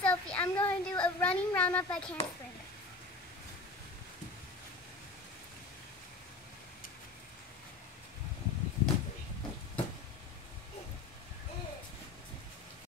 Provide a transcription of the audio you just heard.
Sophie. I'm going to do a running roundup by Karen Spring.